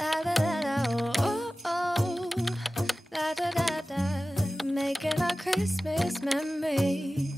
Oh, oh. making our Christmas memories.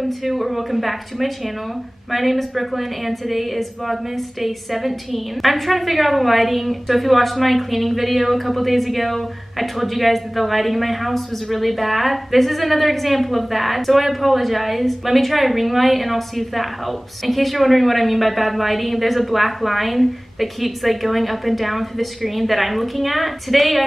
Welcome to or welcome back to my channel. My name is Brooklyn and today is Vlogmas day 17. I'm trying to figure out the lighting. So if you watched my cleaning video a couple days ago, I told you guys that the lighting in my house was really bad. This is another example of that, so I apologize. Let me try a ring light and I'll see if that helps. In case you're wondering what I mean by bad lighting, there's a black line that keeps like going up and down through the screen that I'm looking at. Today I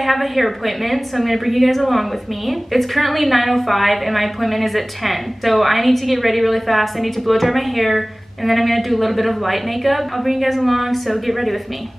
have a hair appointment, so I'm gonna bring you guys along with me. It's currently 9.05 and my appointment is at 10. So I need to get ready really fast. I need to blow dry my hair and then I'm gonna do a little bit of light makeup. I'll bring you guys along, so get ready with me.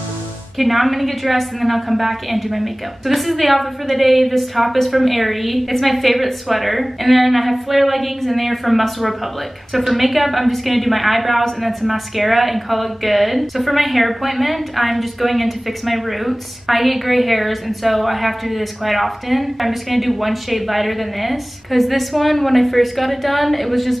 Okay, now I'm gonna get dressed and then I'll come back and do my makeup. So this is the outfit for the day. This top is from Aerie. It's my favorite sweater. And then I have flare leggings and they are from Muscle Republic. So for makeup, I'm just gonna do my eyebrows and then some mascara and call it good. So for my hair appointment, I'm just going in to fix my roots. I get gray hairs and so I have to do this quite often. I'm just gonna do one shade lighter than this. Cause this one, when I first got it done, it was just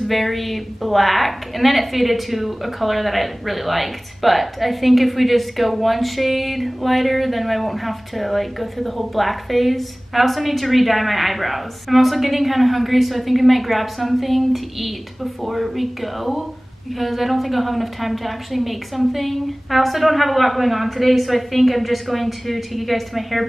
very black. And then it faded to a color that I really liked. But I think if we just go one shade lighter, then I won't have to like go through the whole black phase. I also need to re-dye my eyebrows. I'm also getting kind of hungry, so I think we might grab something to eat before we go because I don't think I'll have enough time to actually make something. I also don't have a lot going on today, so I think I'm just going to take you guys to my hair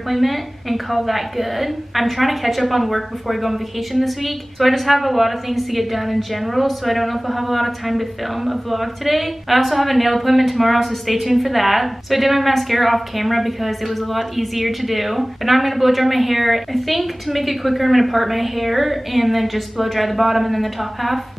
appointment and call that good. I'm trying to catch up on work before I go on vacation this week, so I just have a lot of things to get done in general, so I don't know if I'll have a lot of time to film a vlog today. I also have a nail appointment tomorrow, so stay tuned for that. So I did my mascara off camera because it was a lot easier to do. But now I'm gonna blow dry my hair. I think to make it quicker, I'm gonna part my hair and then just blow dry the bottom and then the top half.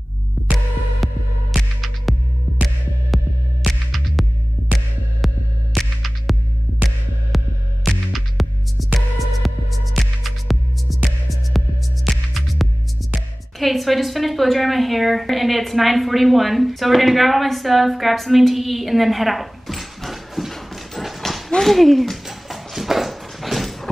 Okay, so I just finished blow drying my hair and it's 9.41. So we're gonna grab all my stuff, grab something to eat, and then head out.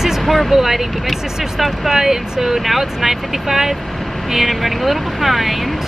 This is horrible lighting, but my sister stopped by and so now it's 9.55 and I'm running a little behind,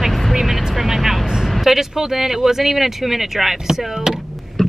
like three minutes from my house. So I just pulled in, it wasn't even a two minute drive, so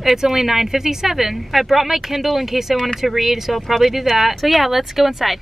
it's only 9.57. I brought my Kindle in case I wanted to read, so I'll probably do that. So yeah, let's go inside.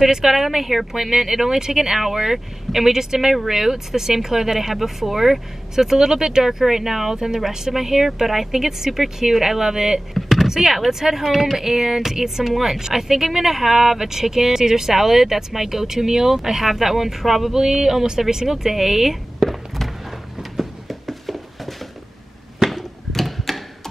So I just got out of my hair appointment. It only took an hour and we just did my roots, the same color that I had before. So it's a little bit darker right now than the rest of my hair, but I think it's super cute. I love it. So yeah, let's head home and eat some lunch. I think I'm gonna have a chicken Caesar salad. That's my go-to meal. I have that one probably almost every single day.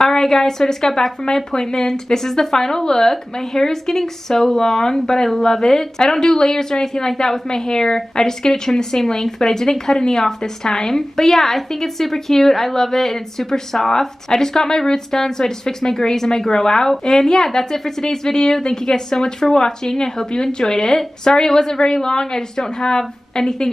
Alright guys, so I just got back from my appointment. This is the final look. My hair is getting so long, but I love it. I don't do layers or anything like that with my hair. I just get it trimmed the same length, but I didn't cut any off this time. But yeah, I think it's super cute. I love it, and it's super soft. I just got my roots done, so I just fixed my grays and my grow out. And yeah, that's it for today's video. Thank you guys so much for watching. I hope you enjoyed it. Sorry it wasn't very long. I just don't have anything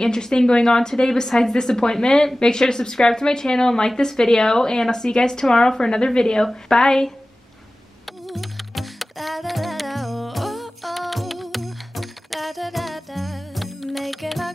interesting going on today besides this appointment. Make sure to subscribe to my channel and like this video, and I'll see you guys tomorrow for another video. Bye!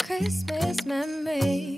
Christmas memories.